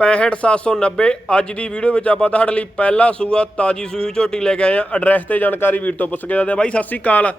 65790 ਅੱਜ ਦੀ ਵੀਡੀਓ ਵਿੱਚ ਆਪਾਂ ਤੁਹਾਡੇ ਲਈ ਪਹਿਲਾ ਸੂਆ ਤਾਜੀ ਸੂਈ ਝੋਟੀ ਲੈ ਕੇ ਆਏ ਆ ਐਡਰੈਸ ਤੇ ਜਾਣਕਾਰੀ ਵੀਰ ਤੋਂ ਪੁੱਛ ਕੇ ਦੱਸਦੇ ਆ ਬਾਈ ਸਤਿ ਸ੍ਰੀ ਅਕਾਲ।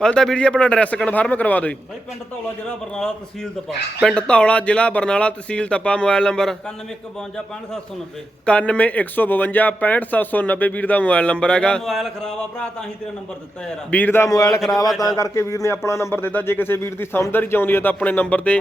ਪਹਿਲਾਂ ਤਾਂ ਵੀਰ ਜੀ ਆਪਣਾ ਐਡਰੈਸ ਕਨਫਰਮ ਕਰਵਾ ਦਿਓ ਪਿੰਡ ਧੌਲਾ ਜ਼ਿਲ੍ਹਾ ਬਰਨਾਲਾ ਤਹਿਸੀਲ ਦਪਾ ਪਿੰਡ ਧੌਲਾ ਜ਼ਿਲ੍ਹਾ ਬਰਨਾਲਾ ਤਹਿਸੀਲ ਤਪਾ ਮੋਬਾਈਲ ਨੰਬਰ 9152 9115565790 ਵੀਰ ਦਾ ਮੋਬਾਈਲ ਨੰਬਰ ਹੈਗਾ। ਮੋਬਾਈਲ ਖਰਾਬ ਆ ਭਰਾ ਤਾਂ ਹੀ ਤੇਰਾ ਨੰਬਰ ਦਿੱਤਾ ਯਾਰ। ਵੀਰ ਦਾ ਮੋਬਾਈਲ ਖਰਾਬ ਆ ਤਾਂ ਕਰਕੇ ਵੀਰ ਨੇ ਆਪਣਾ ਨੰਬਰ ਦਿੱਤਾ। ਜੇ ਕਿਸੇ ਵੀਰ ਦੀ ਸਮਝਦਾਰੀ ਚਾਹੁੰਦੀ ਹੈ ਤਾਂ ਆਪਣੇ ਨੰਬਰ ਤੇ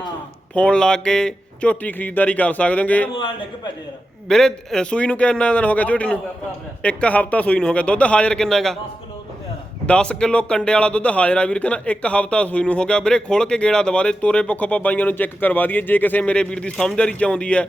ਫੋਨ ਲਾ ਕੇ ਝੋਟੀ ਖਰੀਦਦਾਰੀ ਕਰ ਸਕਦੇ ਹੋਗੇ? ਮੋਬਾਈਲ ਡਿੱਗ ਪੈ ਜਾ ਯਾਰ। ਵੀਰੇ ਅ, ਸੂਈ ਨੂੰ ਕਿੰਨਾ ਦਿਨ ਹੋ ਗਿਆ ਝੋਟੀ ਨੂੰ? ਭਰਾ ਭਰਾ ਇੱਕ ਹਫਤਾ ਸੂਈ ਨੂੰ ਹੋ ਗਿਆ। ਦੁੱਧ ਹਾਜ਼ਰ ਕਿੰਨਾ ਹੈਗਾ? 10 ਕਿਲੋ ਦੁੱਧ ਯਾਰ 10 ਕਿਲੋ ਕੰਡੇ ਵਾਲਾ ਦੁੱਧ ਹਾਜ਼ਰ ਆ ਵੀਰ ਕਹਿੰਦਾ ਇੱਕ ਹਫਤਾ ਸੂਈ ਨੂੰ ਹੋ ਗਿਆ। ਵੀਰੇ ਖੋਲ ਕੇ ਗੇੜਾ ਦਵਾ ਦੇ ਤੋਰੇ ਪੱਖੋਂ ਆਪਾਂ ਬਾਈਆਂ ਨੂੰ ਚੈੱਕ ਕਰਵਾ ਦਈਏ। ਜੇ ਕਿਸੇ ਮੇਰੇ ਵੀਰ ਦੀ ਸਮਝਦਾਰੀ ਚਾਹੁੰਦੀ ਹੈ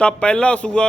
ਤਾਂ ਪਹਿਲਾ ਸੂਆ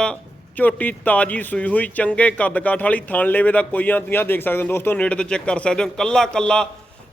ਝੋਟੀ ਤਾਜੀ ਸੂਈ ਹੋਈ ਚੰਗੇ ਕੱਦ ਕਾਠ ਵਾਲੀ ਥਣ ਲੇਵੇ ਦਾ ਕੋਈ ਅੰਤ ਨਹੀਂ ਦੇਖ ਸਕਦੇ ਹੋ ਦੋਸਤੋ ਨੇੜੇ ਤੋਂ ਚੈੱਕ ਕਰ ਸਕਦੇ ਹੋ। ਕੱਲਾ ਕੱਲਾ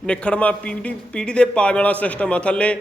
ਨਿਖੜਮਾ ਪੀੜੀ ਪੀੜੀ ਦੇ ਪਾਵੇ ਵਾਲਾ ਸਿਸਟਮ ਆ ਥੱਲੇ।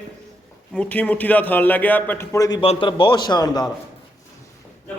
ਮੁੱਠੀ ਮੁੱਠੀ ਦਾ ਥਣ ਲੱਗਿਆ, ਪਿੱਠ ਪੁੜੇ ਦੀ ਬੰਤਰ ਬਹੁਤ ਸ਼ਾਨਦਾਰ। ਜੇ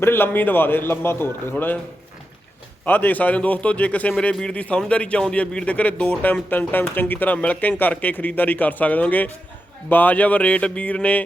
ਵੀਰੇ, ਲੰਮੀ ਦਵਾ ਦੇ, ਲੰਮਾ ਤੋੜ ਦੇ ਥੋੜਾ ਜਿਹਾ। ਆਹ ਦੇਖ ਸਕਦੇ ਹੋ ਦੋਸਤੋ, ਜੇ ਕਿਸੇ ਮੇਰੇ ਵੀਰ ਦੀ ਸਮਝਦਾਰੀ 'ਚ ਆਉਂਦੀ ਹੈ, ਵੀਰ ਦੇ ਘਰੇ ਦੋ ਟਾਈਮ ਤਿੰਨ ਟਾਈਮ ਚੰਗੀ ਤਰ੍ਹਾਂ ਮਿਲਕਿੰਗ ਕਰਕੇ ਖਰੀਦਦਾਰੀ ਕਰ ਸਕਦੇ ਹੋਗੇ। ਬਾਜਬ ਰੇਟ ਵੀਰ ਨੇ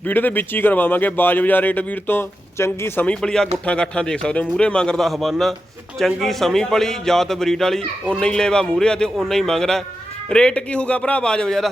ਵੀਡੀਓ ਦੇ ਵਿੱਚ ਹੀ ਕਰਵਾਵਾਂਗੇ, ਬਾਜਬ ਜਾਂ ਰੇਟ ਵੀਰ ਤੋਂ। ਚੰਗੀ ਸਮੀ ਪਲੀ ਆ ਗੁੱਠਾਂ ਗਾਠਾਂ ਦੇਖ ਸਕਦੇ ਹੋ ਮੂਰੇ ਮੰਗਰ ਦਾ ਹਵਾਨਾ। ਚੰਗੀ ਸਮੀ ਪਲੀ ਜਾਤ ਬਰੀਡ ਵਾਲੀ, ਓਨਾ ਹੀ ਲੈਵਾ ਮੂਰੇ ਆ ਤੇ ਓਨਾ ਹੀ ਮੰਗਦਾ। ਰੇਟ ਕੀ ਹੋਊਗਾ ਭਰਾ ਬਾਜਬ ਯਾਰ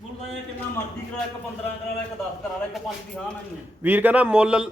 ਮੁੱਲ ਤਾਂ ਇਹ ਕਿੰਨਾ ਮਰਜ਼ੀ ਕਰਾ ਇੱਕ 15 ਕਰਾ ਲੈ ਇੱਕ 10 ਕਰਾ ਲੈ ਇੱਕ 5 ਦੀ ਹਾਂ ਨਹੀਂ ਹੈ ਵੀਰ ਕਹਿੰਦਾ ਮੁੱਲ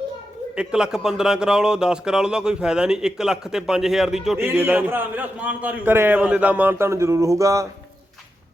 1 ਲੱਖ 15 ਕਰਾ ਲਓ 10 ਕਰਾ ਲਓ ਦਾ ਕੋਈ ਫਾਇਦਾ ਨਹੀਂ। 1 ਲੱਖ ਤੇ 5000 ਦੀ ਝੋਟੀ ਦੇ ਦਾਂਗੇ। ਭਰਾ ਮੇਰਾ ਆਏ ਬੰਦੇ ਦਾ ਮਾਨ ਤਾਨ ਜ਼ਰੂਰ ਹੋਊਗਾ।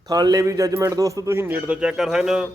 ਥਾਣ ਲੈ ਵੀ ਜੱਜਮੈਂਟ ਦੋਸਤੋ ਤੁਸੀਂ ਨੇੜ ਤੋਂ ਚੈੱਕ ਕਰ ਸਕਦੇ ਹੋ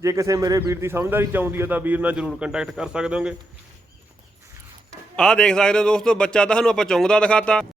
ਜੇ ਕਿਸੇ ਮੇਰੇ ਵੀਰ ਦੀ ਸਮਝਦਾਰੀ ਚਾਹੁੰਦੀ ਹੈ ਤਾਂ ਵੀਰ ਨਾਲ ਜ਼ਰੂਰ ਕੰਟੈਕਟ ਕਰ ਸਕਦੇ ਹੋਗੇ। ਆਹ ਦੇਖ ਸਕਦੇ ਹੋ ਦੋਸਤੋ ਬੱਚਾ ਤੁਹਾਨੂੰ ਆਪਾਂ ਚੁੰਗਦਾ ਦਿਖਾਤਾ।